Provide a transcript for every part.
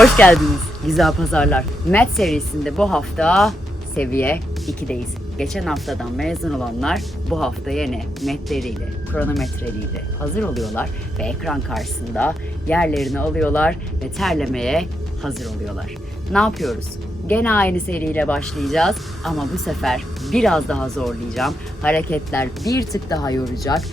Hoş geldiniz güzel pazarlar. MET serisinde bu hafta seviye 2'deyiz. Geçen haftadan mezun olanlar bu hafta yine metleriyle, kronometreleriyle hazır oluyorlar ve ekran karşısında yerlerini alıyorlar ve terlemeye hazır oluyorlar. Ne yapıyoruz? Gene aynı seriyle başlayacağız ama bu sefer biraz daha zorlayacağım. Hareketler bir tık daha yoracak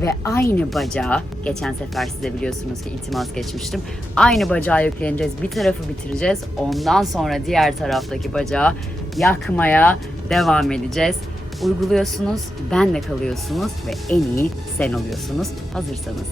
ve aynı bacağı, geçen sefer size biliyorsunuz ki iltimas geçmiştim. Aynı bacağı yükleneceğiz. Bir tarafı bitireceğiz. Ondan sonra diğer taraftaki bacağı yakmaya devam edeceğiz. Uyguluyorsunuz, benle kalıyorsunuz ve en iyi sen oluyorsunuz. Hazırsanız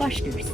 başlıyoruz.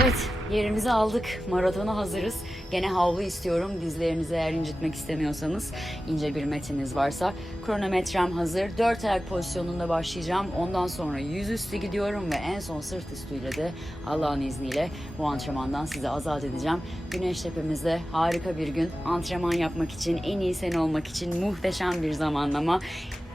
Evet, yerimizi aldık. Maratona hazırız. Gene havlu istiyorum. Dizlerinizi eğer incitmek istemiyorsanız, ince bir metiniz varsa. Kronometrem hazır. Dört ayak pozisyonunda başlayacağım. Ondan sonra yüzüstü gidiyorum ve en son sırt üstüyle de Allah'ın izniyle bu antrenmandan sizi azat edeceğim. Güneş tepemizde harika bir gün. Antrenman yapmak için, en iyi sen olmak için muhteşem bir zamanlama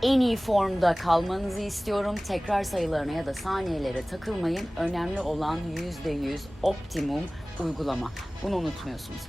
en iyi formda kalmanızı istiyorum. Tekrar sayılarına ya da saniyelere takılmayın. Önemli olan %100 optimum uygulama. Bunu unutmuyorsunuz.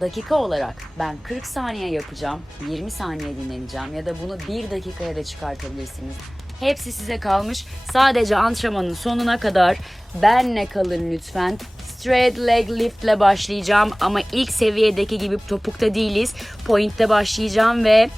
Dakika olarak ben 40 saniye yapacağım, 20 saniye dinleneceğim ya da bunu 1 dakikaya da çıkartabilirsiniz. Hepsi size kalmış. Sadece antrenmanın sonuna kadar benle kalın lütfen. Straight leg lift ile başlayacağım ama ilk seviyedeki gibi topukta değiliz. Point'te başlayacağım ve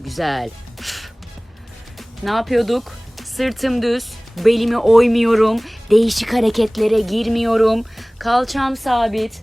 güzel. Ne yapıyorduk? Sırtım düz, belimi oymuyorum, değişik hareketlere girmiyorum, kalçam sabit,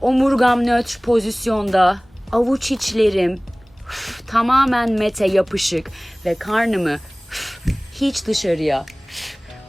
omurgam nötr pozisyonda, avuç içlerim tamamen mete yapışık ve karnımı hiç dışarıya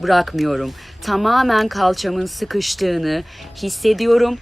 bırakmıyorum. Tamamen kalçamın sıkıştığını hissediyorum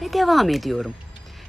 ve devam ediyorum.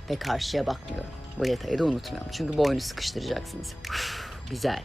Ve karşıya bakmıyorum. Bu detayı da unutmayalım. Çünkü boynu sıkıştıracaksınız. Güzel.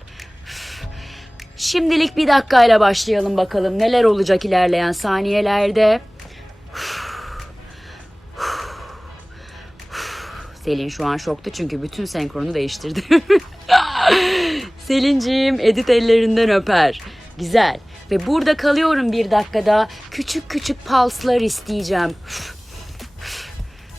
Şimdilik bir dakikayla başlayalım bakalım neler olacak ilerleyen saniyelerde. Selin şu an şoktu çünkü bütün senkronu değiştirdi. Selinciğim edit ellerinden öper. Güzel. Ve burada kalıyorum bir dakikada. Küçük küçük pulslar isteyeceğim.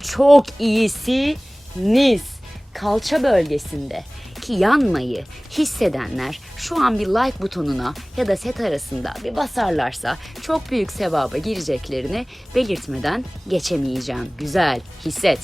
çok iyisiniz. Kalça bölgesinde ki yanmayı hissedenler şu an bir like butonuna ya da set arasında bir basarlarsa çok büyük sevaba gireceklerini belirtmeden geçemeyeceğim. Güzel. Hisset.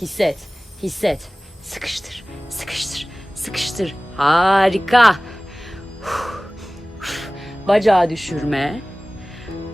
Hisset. Hisset. Sıkıştır. Sıkıştır. Sıkıştır. Harika. Bacağı düşürme.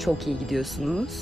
Çok iyi gidiyorsunuz.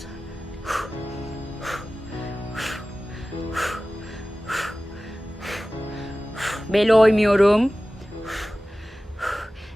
Bel oymuyorum.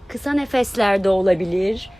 Kısa nefesler de olabilir.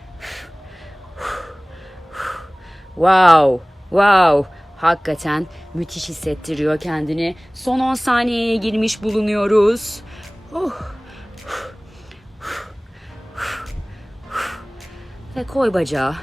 Wow, wow. Hakikaten müthiş hissettiriyor kendini. Son 10 saniyeye girmiş bulunuyoruz. Oh. Ve koy bacağı.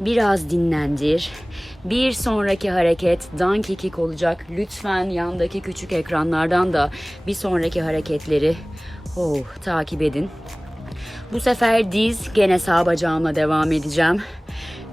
Biraz dinlendir. Bir sonraki hareket donkey kick olacak. Lütfen yandaki küçük ekranlardan da bir sonraki hareketleri oh, takip edin. Bu sefer diz gene sağ bacağımla devam edeceğim.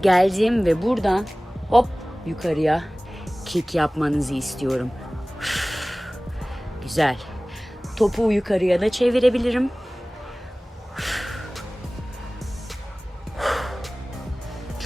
Geldim ve buradan hop yukarıya kick yapmanızı istiyorum. Güzel. Topu yukarıya da çevirebilirim.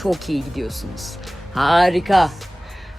Çok iyi gidiyorsunuz. Harika.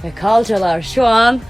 Ve kalçalar şu an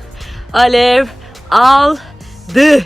alev aldı.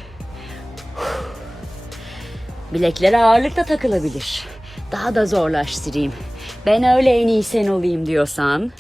Bileklere ağırlık da takılabilir. Daha da zorlaştırayım. Ben öyle en iyi sen olayım diyorsan.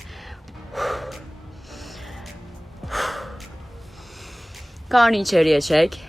Karnı içeriye çek.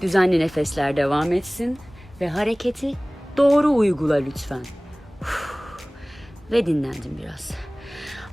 Düzenli nefesler devam etsin. Ve hareketi doğru uygula lütfen. Ve dinlendim biraz.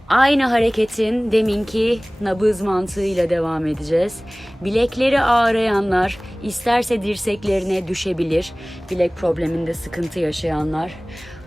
Aynı hareketin deminki nabız mantığıyla devam edeceğiz. Bilekleri ağrıyanlar isterse dirseklerine düşebilir. Bilek probleminde sıkıntı yaşayanlar.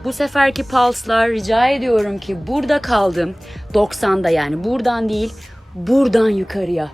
Bu seferki pulslar rica ediyorum ki burada kaldım. 90'da yani buradan değil buradan yukarıya.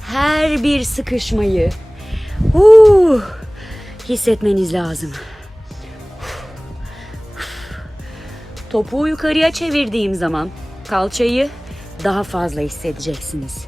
Her bir sıkışmayı uh, hissetmeniz lazım. Topuğu yukarıya çevirdiğim zaman kalçayı daha fazla hissedeceksiniz.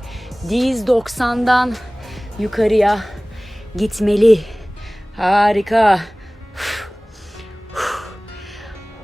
Diz 90'dan yukarıya gitmeli. Harika.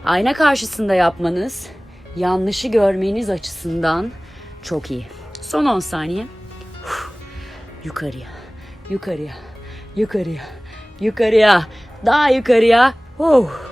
Ayna karşısında yapmanız yanlışı görmeniz açısından çok iyi. Son 10 saniye. Yukarıya, yukarıya, yukarıya, yukarıya, daha yukarıya. Huh.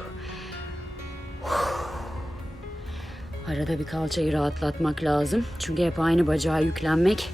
Arada bir kalçayı rahatlatmak lazım. Çünkü hep aynı bacağa yüklenmek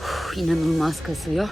huh, inanılmaz kasıyor.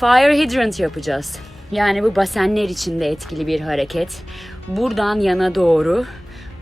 Fire hydrant yapacağız. Yani bu basenler için de etkili bir hareket. Buradan yana doğru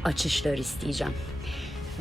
açışlar isteyeceğim.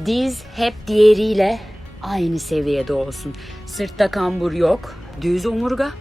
Diz hep diğeriyle aynı seviyede olsun. Sırtta kambur yok. Düz omurga.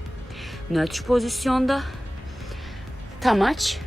Nötr pozisyonda. Tam aç.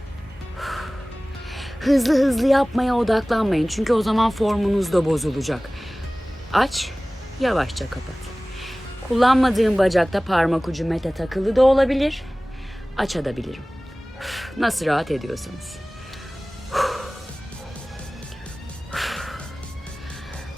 Hızlı hızlı yapmaya odaklanmayın. Çünkü o zaman formunuz da bozulacak. Aç, yavaşça kapat. Kullanmadığım bacakta parmak ucu mete takılı da olabilir. Açabilirim. Nasıl rahat ediyorsanız.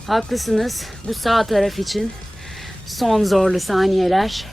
Haklısınız. Bu sağ taraf için son zorlu saniyeler.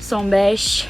Son 5.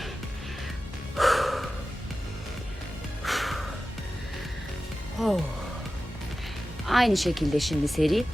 Aynı şekilde şimdi seri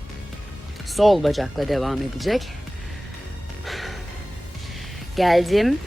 sol bacakla devam edecek. Geldim.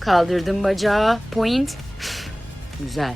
Kaldırdım bacağı. Point. Güzel.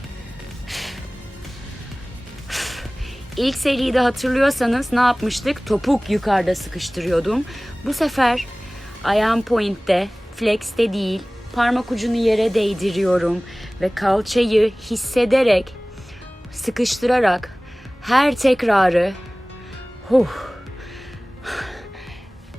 İlk seride hatırlıyorsanız ne yapmıştık? Topuk yukarıda sıkıştırıyordum. Bu sefer ayağım pointte, flex'te değil, parmak ucunu yere değdiriyorum ve kalçayı hissederek, sıkıştırarak her tekrarı huh,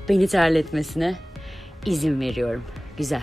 beni terletmesine izin veriyorum. Güzel.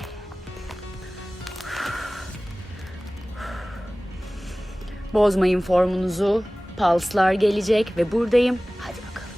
Bozmayın formunuzu. Pulslar gelecek ve buradayım. Hadi bakalım.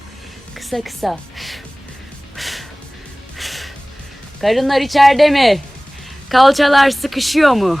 Kısa kısa. Karınlar içeride mi? Kalçalar sıkışıyor mu?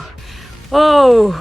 Oh.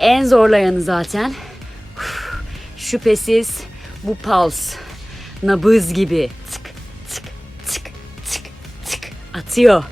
En zorlayanı zaten. Şüphesiz bu puls. Nabız gibi. Tık tık tık tık tık atıyor.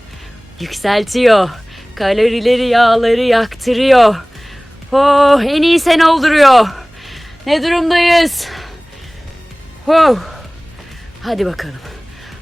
Yükseltiyor. Kalorileri, yağları yaktırıyor. Oh, en iyi sen olduruyor. Ne durumdayız? Oh. Hadi bakalım.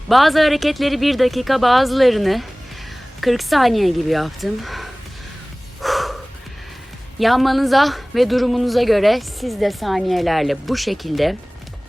Bazı hareketleri bir dakika, bazılarını 40 saniye gibi yaptım. Yanmanıza ve durumunuza göre siz de saniyelerle bu şekilde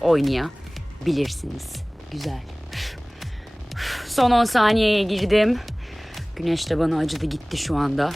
oynayabilirsiniz. Güzel. Son 10 saniyeye girdim. Güneş de bana acıdı gitti şu anda.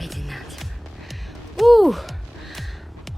Ve dinlendim. Uh.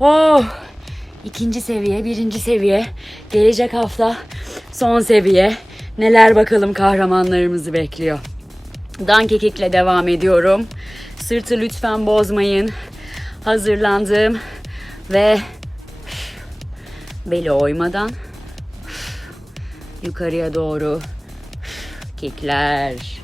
Oh. İkinci seviye, birinci seviye. Gelecek hafta son seviye. Neler bakalım kahramanlarımızı bekliyor. Dankekikle devam ediyorum. Sırtı lütfen bozmayın. Hazırlandım ve beli oymadan yukarıya doğru kikler.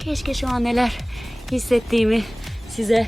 Keşke şu an neler hissettiğimi size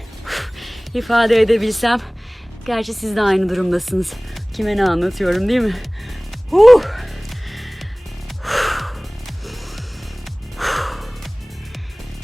ifade edebilsem. Gerçi siz de aynı durumdasınız. Kime ne anlatıyorum değil mi? Huh!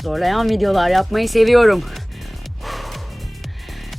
Zorlayan videolar yapmayı seviyorum.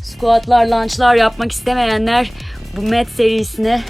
Squatlar, lunge'lar yapmak istemeyenler bu met serisine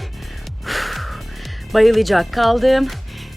bayılacak kaldım.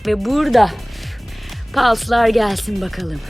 Ve burada pulslar gelsin bakalım.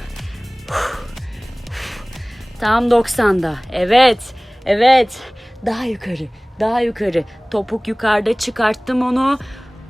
Tam 90'da. Evet. Evet. Daha yukarı. Daha yukarı. Topuk yukarıda çıkarttım onu.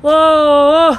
Oh!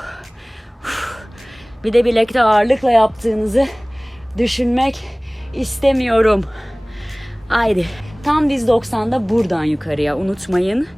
Bir de bilekte ağırlıkla yaptığınızı düşünmek istemiyorum. Haydi. Tam diz 90'da buradan yukarıya unutmayın.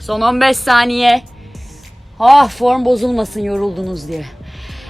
Son 15 saniye. Ah form bozulmasın yoruldunuz diye.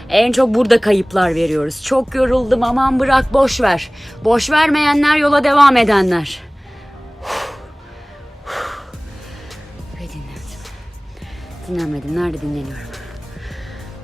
En çok burada kayıplar veriyoruz. Çok yoruldum aman bırak boş ver. Boş vermeyenler yola devam edenler. Ve dinlemedim. Dinlenmedim. Nerede dinleniyorum?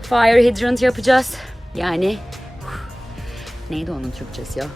Fire hydrant yapacağız. Yani neydi onun Türkçesi ya?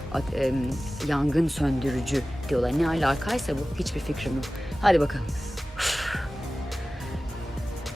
Yangın söndürücü diyorlar. Ne alakaysa bu hiçbir fikrim yok. Hadi bakalım.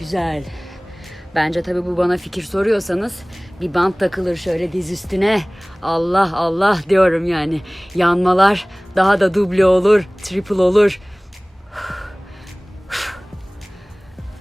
Güzel. Bence tabii bu bana fikir soruyorsanız bir bant takılır şöyle diz üstüne. Allah Allah diyorum yani. Yanmalar daha da duble olur, triple olur.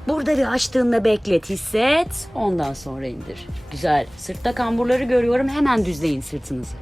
Burada bir açtığında beklet, hisset. Ondan sonra indir. Güzel. Sırtta kamburları görüyorum. Hemen düzleyin sırtınızı.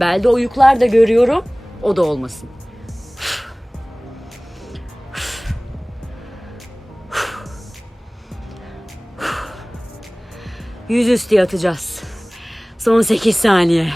Belde oyuklar da görüyorum. O da olmasın. Yüzüstü yatacağız. Son 8 saniye.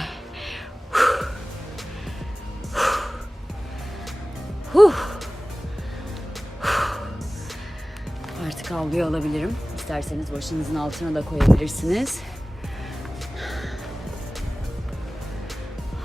Artık havluyu alabilirim. İsterseniz başınızın altına da koyabilirsiniz.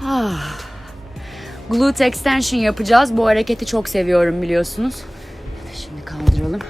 Ah. Glute extension yapacağız. Bu hareketi çok seviyorum biliyorsunuz. Şimdi kaldıralım.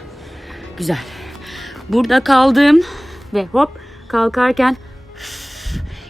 Güzel. Burada kaldım ve hop kalkarken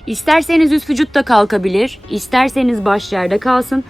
isterseniz üst vücut da kalkabilir. isterseniz baş yerde kalsın.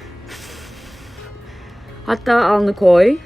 Hatta alnı koy.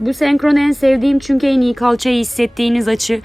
Bu senkron en sevdiğim çünkü en iyi kalçayı hissettiğiniz açı.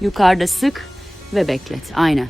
Yukarıda sık ve beklet. Aynen.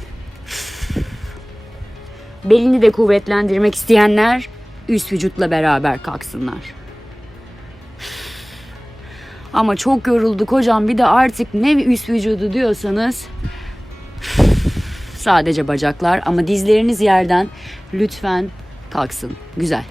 Belini de kuvvetlendirmek isteyenler üst vücutla beraber kalksınlar. Ama çok yorulduk hocam bir de artık ne üst vücudu diyorsanız sadece bacaklar ama dizleriniz yerden lütfen kalksın. Güzel.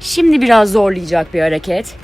Şimdi biraz zorlayacak bir hareket.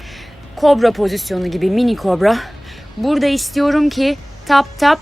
Kobra pozisyonu gibi mini kobra. Burada istiyorum ki tap tap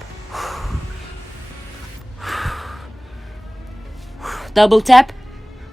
double tap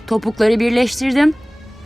topukları birleştirdim.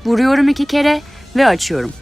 Vuruyorum iki kere ve açıyorum.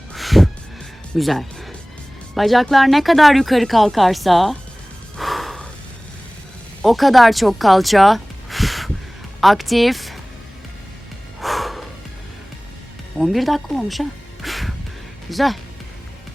Güzel. Bacaklar ne kadar yukarı kalkarsa o kadar çok kalça aktif 11 dakika olmuş ha. Güzel.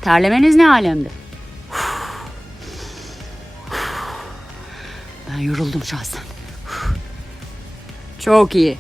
Terlemeniz ne alemde? Ben yoruldum şahsen. Çok iyi.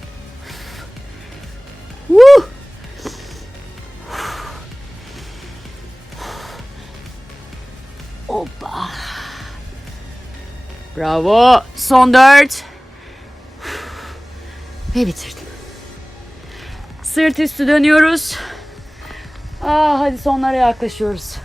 Woo! Bravo. Son dört. Ve bitirdim. Sırt üstü dönüyoruz. Aa, hadi sonlara yaklaşıyoruz.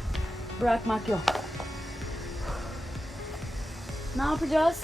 Bırakmak yok. Ne yapacağız?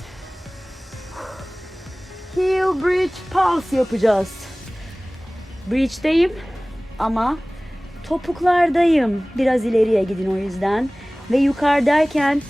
Heel bridge pulse yapacağız. Bridge'deyim ama topuklardayım. Biraz ileriye gidin o yüzden. Ve yukarıdayken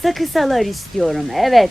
kısa kısalar istiyorum. Evet.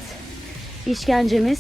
İşkencemiz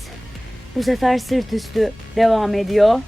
bu sefer sırt üstü devam ediyor.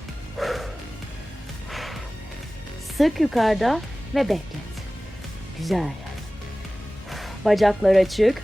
Sık yukarıda ve beklet. Güzel. Bacaklar açık.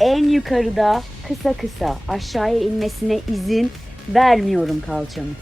En yukarıda kısa kısa aşağıya inmesine izin vermiyorum kalçamın.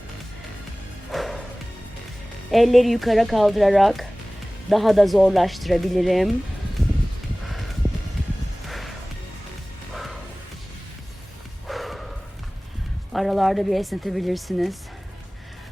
Elleri yukarı kaldırarak daha da zorlaştırabilirim. Aralarda bir esnetebilirsiniz.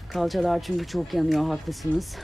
Kalçalar çünkü çok yanıyor, haklısınız.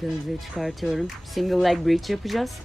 Gözlüğü çıkartıyorum. Single leg bridge yapacağız.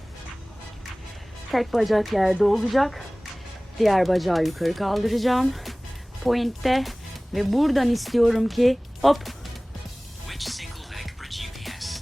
Tek bacak yerde olacak. Diğer bacağı yukarı kaldıracağım. Point'te ve buradan istiyorum ki hop Which single leg bridge UPS?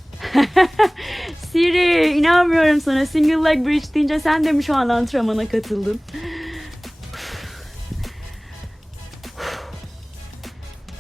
Siri inanmıyorum sana. Single leg bridge deyince sen de mi şu an antrenmana katıldın?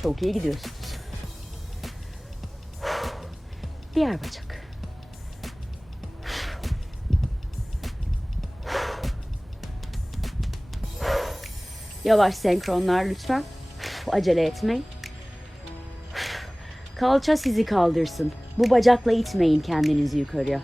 Çok iyi gidiyorsunuz. Diğer bacak. Yavaş senkronlar lütfen. Acele etmeyin. Kalça sizi kaldırsın. Bu bacakla itmeyin kendinizi yukarıya.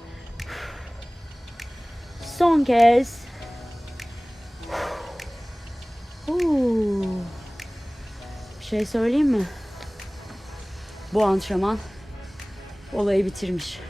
Son kez. Şey söyleyeyim mi? Bu antrenman olayı bitirmiş.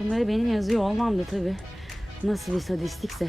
Bunları benim yazıyor olmam da tabii nasıl bir sadistikse.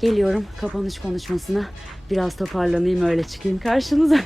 Geliyorum kapanış konuşmasına. Biraz toparlanayım öyle çıkayım karşınıza.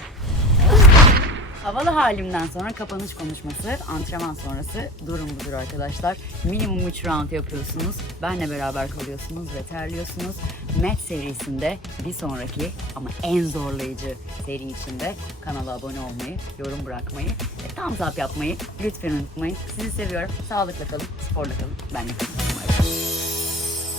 Havalı halimden sonra kapanış konuşması, antrenman sonrası durum budur arkadaşlar. Minimum 3 round yapıyorsunuz. Benle beraber kalıyorsunuz ve terliyorsunuz. Met serisinde bir sonraki ama en zorlayıcı seri içinde kanala abone olmayı, yorum bırakmayı ve thumbs up yapmayı lütfen unutmayın. Sizi seviyorum. Sağlıkla kalın, sporla kalın. Benle kalın.